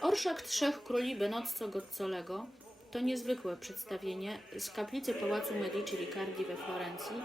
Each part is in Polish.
Orszak Trzech Króli Benozzo Gozzolego to niezwykłe przedstawienie z kaplicy Pałacu Medici Riccardi we Florencji,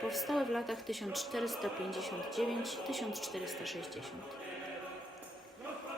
powstałe w latach 1459-1460.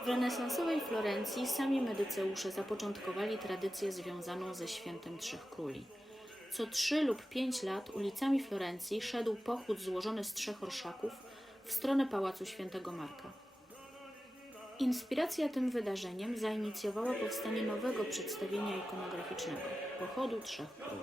W renesansowej Florencji sami medyceusze zapoczątkowali tradycję związaną ze świętem Trzech Króli. Co trzy lub pięć lat ulicami Florencji szedł pochód złożony z trzech orszaków w stronę Pałacu Świętego Marka. Inspiracja tym wydarzeniem zainicjowała powstanie nowego przedstawienia ikonograficznego Pochodu Trzech Króli.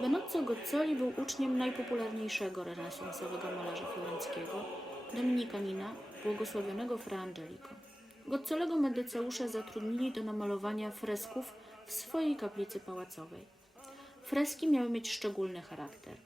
Benozzo Gozzoli był uczniem najpopularniejszego renesansowego malarza florenckiego, dominikanina, błogosławionego Fra Angelico. Gozzolego medyceusze zatrudnili do namalowania fresków w swojej kaplicy pałacowej. Freski miały mieć szczególny charakter.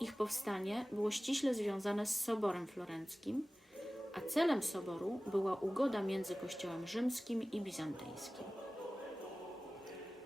Ich powstanie było ściśle związane z Soborem Florenckim, a celem soboru była ugoda między kościołem rzymskim i bizantyjskim.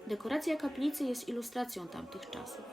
Dekoracja kaplicy jest ilustracją tamtych czasów.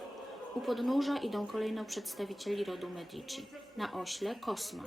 U podnóża idą kolejno przedstawicieli rodu Medici. Na ośle Cosma,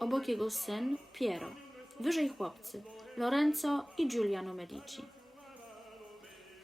obok jego syn Piero, wyżej chłopcy Lorenzo i Giuliano Medici.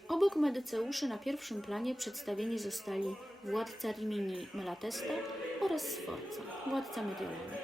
Obok medyceuszy na pierwszym planie przedstawieni zostali władca Rimini Malatesta oraz Sforza, władca Mediolanu.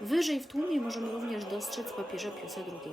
Wyżej w tłumie możemy również dostrzec papieża Piusa II.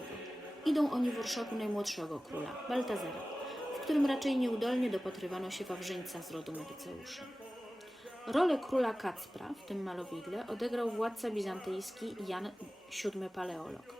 Idą oni w orszaku najmłodszego króla, Baltazara, w którym raczej nieudolnie dopatrywano się Wawrzyńca z rodu medyceuszy. Rolę króla Kacpra w tym malowidle odegrał władca bizantyjski Jan VII Paleolog.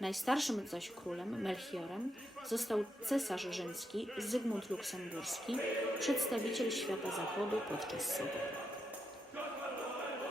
Najstarszym zaś królem, Melchiorem, został cesarz rzymski Zygmunt Luksemburski, przedstawiciel świata zachodu podczas soboru.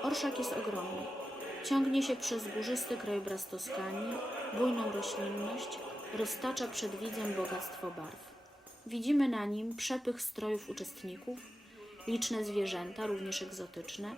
Orszak jest ogromny. Ciągnie się przez górzysty krajobraz Toskanii, bujną roślinność, roztacza przed widzem bogactwo barw. Widzimy na nim przepych strojów uczestników, liczne zwierzęta, również egzotyczne,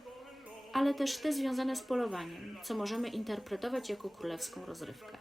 ale też te związane z polowaniem, co możemy interpretować jako królewską rozrywkę.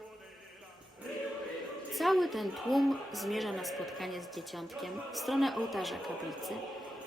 Cały ten tłum zmierza na spotkanie z dzieciątkiem w stronę ołtarza kaplicy,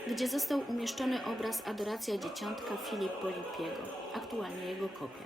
gdzie został umieszczony obraz Adoracja Dzieciątka Filippo Lippiego, aktualnie jego kopia.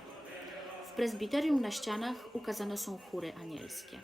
W prezbiterium na ścianach ukazane są chóry anielskie.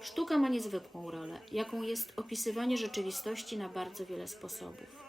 Sztuka ma niezwykłą rolę, jaką jest opisywanie rzeczywistości na bardzo wiele sposobów.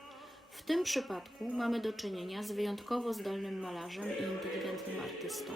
W tym przypadku mamy do czynienia z wyjątkowo zdolnym malarzem i inteligentnym artystą.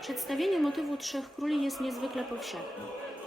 Przedstawienie motywu Trzech Króli jest niezwykle powszechne.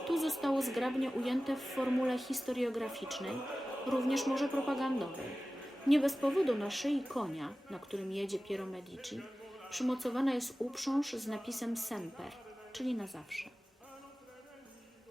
Tu zostało zgrabnie ujęte w formule historiograficznej, również może propagandowej. Nie bez powodu na szyi konia, na którym jedzie Piero Medici, przymocowana jest uprząż z napisem Semper, czyli na zawsze.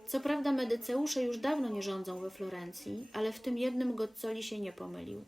Co prawda medyceusze już dawno nie rządzą we Florencji, ale w tym jednym Gozzoli się nie pomylił.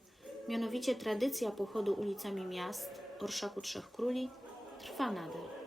Mianowicie tradycja pochodu ulicami miast, orszaku Trzech Króli, trwa nadal.